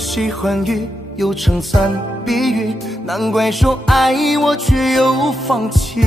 喜欢雨，又撑伞避雨，难怪说爱我却又放弃。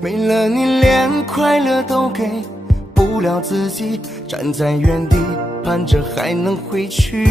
没了你，连快乐都给不了自己，站在原地盼着还能回去。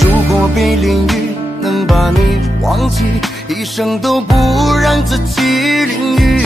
如果被淋雨能把你忘记，一生都不让自己淋雨。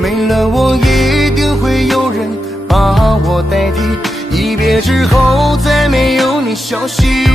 没了我，一定会有人把我代替。消息。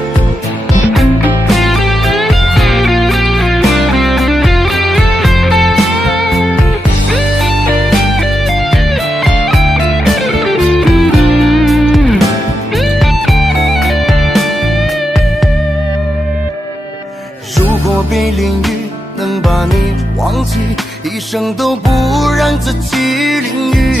能把你忘记，一生都不让自己淋雨。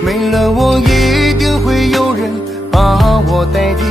没了我，一定会有人把我代替。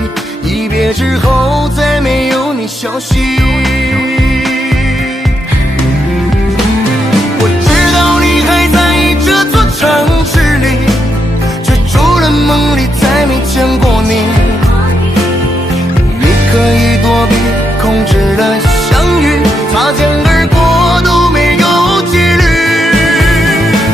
一别之后，再没有你消息。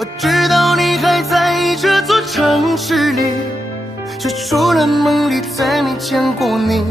我知道你还在这座城市里，却除了梦里再没见过你。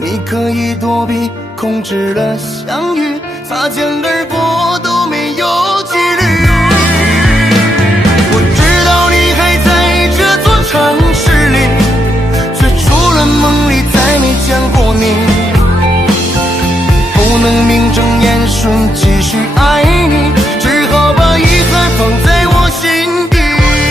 你可以躲避，控制了相遇，擦肩而过都没有